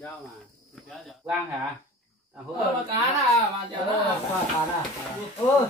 đó mà Quang hả? À, hứa. Ờ, mà cá nè, mà chèo Ờ, nè. qua cá nè. Ôi.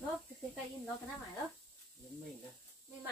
Đó, cái cây in đó cái nào mày đó. giống mình đây Nhưng mà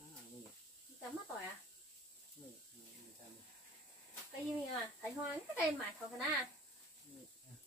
à, mình chấm mất rồi à? mình mình Cây in mình mà thấy hoa cái cây mà thầu cái nào?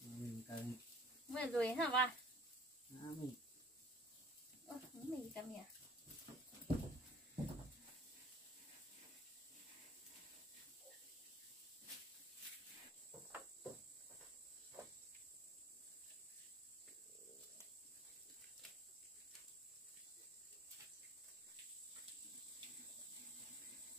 mình cần Mình rồi hả ba? à, mình mình cầm nhỉ?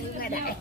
Liều ngay đại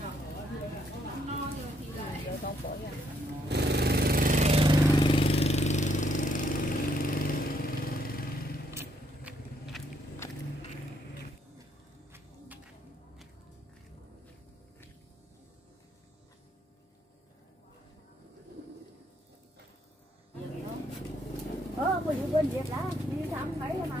ờ mình đi bên việt lá đi thăm thấy mà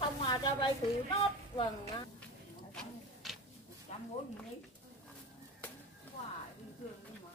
không mà ra đây thì lần vần trăm bốn đi quá trường nhưng mà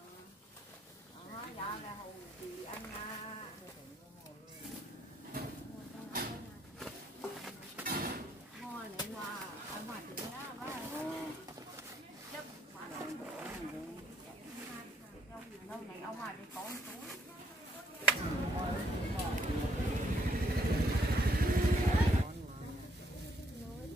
đó dạ là hầu thì anh à này mà anh mà thì nó mà đâu này, ông mà thì có xuống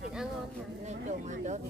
thịt ăn ngon hả Nghe chồng mà đốt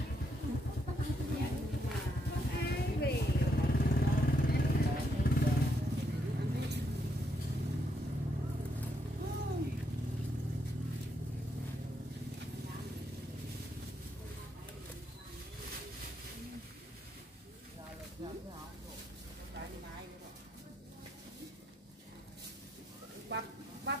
bắp bắp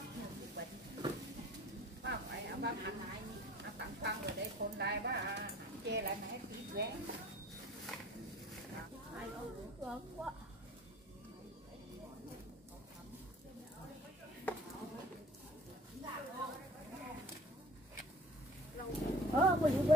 bắp phải ở bắp hành lại nó tặng phân rồi để con đai bá che lại mẹ tí vé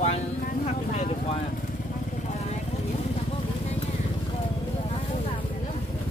chẳng đi được qua, cái này được qua.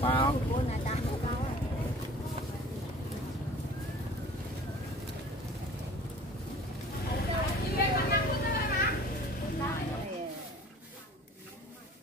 Vào.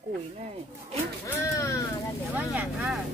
củi này à là để nhặt à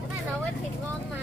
cái này nấu với thịt ngon mà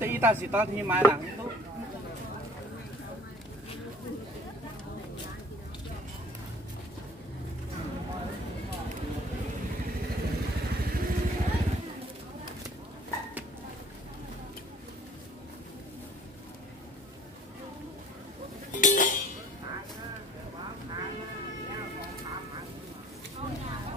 Tí ta chỉ ta thì mai lặng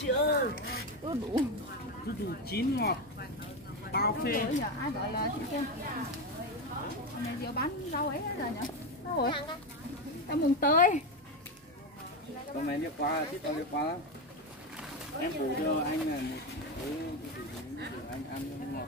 chị ơi Tôi đủ cứ đủ chín ngọt Bao phê Ai gọi là chị xem Này giờ bán rau ấy rồi nhỉ Đâu rồi Tao mùng tới Con này biết quá, thích con biết quá lắm Em bù cho anh là anh ăn ngọt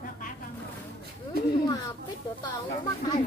Ừ, ngọt, thích của tao cũng mắc bắt tay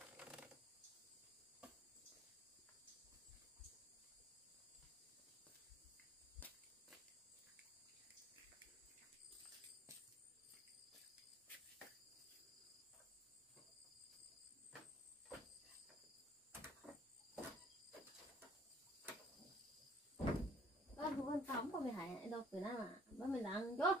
안 까먹으면 해도 그나마 맘에 나는 거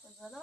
选择呢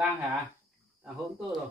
Quang hả? À hôm tôi rồi.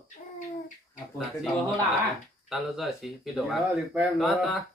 à Ta tiêu hôm nào á? Ta lo rồi xí video á. đó liệp em Ta nữa ta.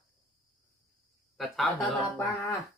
Ta tháo ta ta rồi. ba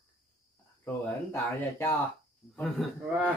rồi ấn tạo ra cho Rồi.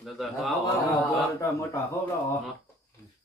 Được rồi, Đó, có đó, áo. đó, rồi một trò hốt đó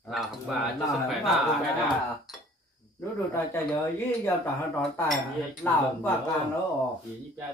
Nào, học bà cho sức khỏe bà nào cái nếu được ta chạy giờ với giờ trả hơn tròn tài nào cũng qua càng nữa ồ Chỉ như cha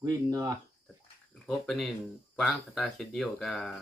Nhà lại. Đó. Nào. Đó, cái miếng này. Cái miếng này. Này. Đó, đó, đó, nó đó. không là lần kia nó không phải nhận tép được à Rồi ha. Win rồi. Hộp bên này quang phải ta sẽ điều cả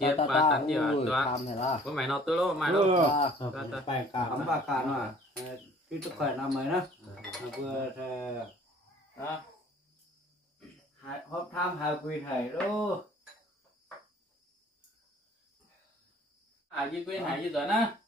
Chia ba tấn nhiều à, đúng không? tham này là có mày nó tôi lo mày Ừ. nó bài cả không ba cả nữa cái sức khỏe năm mới đó Nó vừa thì đó hai hộp tham hai quy thầy đó à như quên hải như rồi nè nè Đó. à mười cả hai bạn giàu à ôi đó Đó. là cháu ơi ờ đó đó à là cháu Ừ,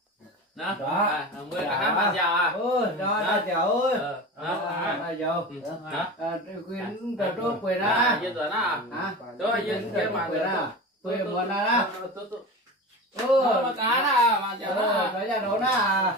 đó. À quyến rồi tôi quên à. ra. Như rồi nè hả? Rồi, yên- yên mà quên ra. Quên một là đó. tôi tôi ôi. Đó, mà cá nè mà giàu Ờ, nè nó ra đâu nè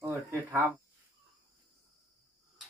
ôi chết tham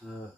ừ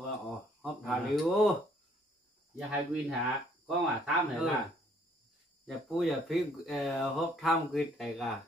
hộp hộp hộp thả liu. Giờ hai quên hả? Có mà tham hả Ừ. cả giờ phu giờ phí ờ, hộp tham quy thầy cả.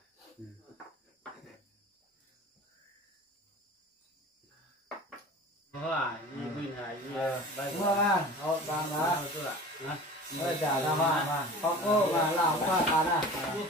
Có à như quên hả? Như đây mưa à hộp tham à tôi ạ hả? Ôi chả ra hoa mà Không cô mà làm qua cả nè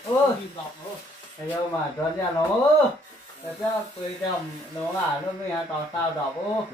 Ôi Bây giờ mà cho ra nó. Cho quỳ đồng nó là nó mới tỏ sao đỏ ô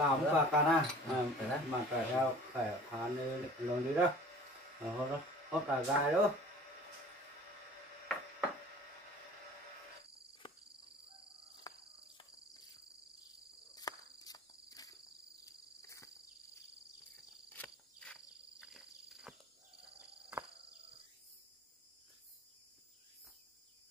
Để làm qua cả nè Mà mà cả theo phải phá nơi lồng đi đó. Rồi hốt đó Hốt cả gai đó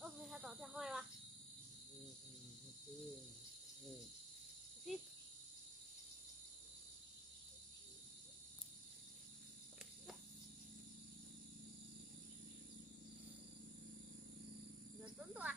Ôi, sao tỏ theo hoài mà. Gì? Giờ rồi,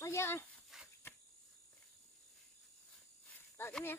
Có chưa Tự cái nè.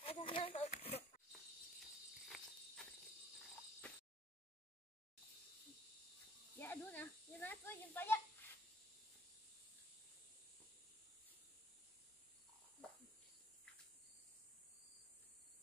Ai ra lên tự. Dạ đúng nè, như nãy tôi nhìn tay á.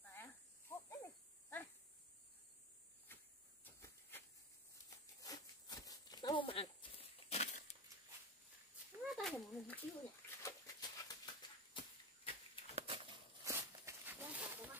Mẹ, hút đấy nè. Đây. Nó không ăn. Nó ta hình mình yêu nè. Nó sợ của nó.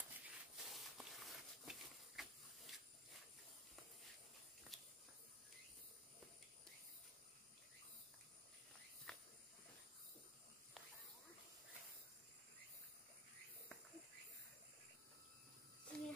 Nè.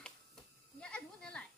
Dạ, anh muốn nữa lại.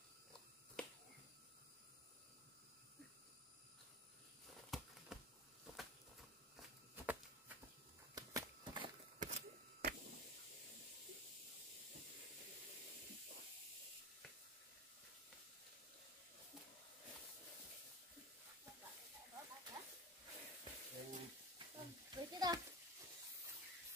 Rồi chứ đâu?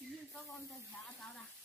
Nãy chỉ có con cái giả tao ra.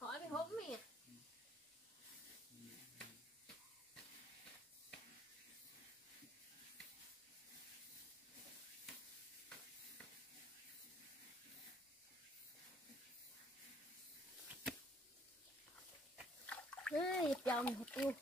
Khỏi bị hốm mì à. Ê, chồng thật yêu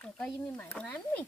Rồi coi với mày lắm đi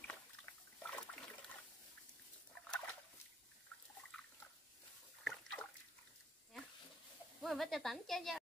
Ôi, bắt cho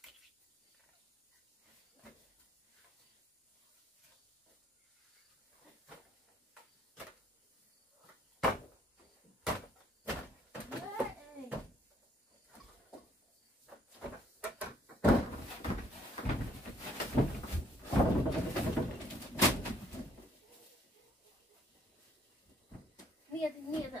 Mia mia rồi.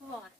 Rồi.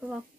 Đúng không?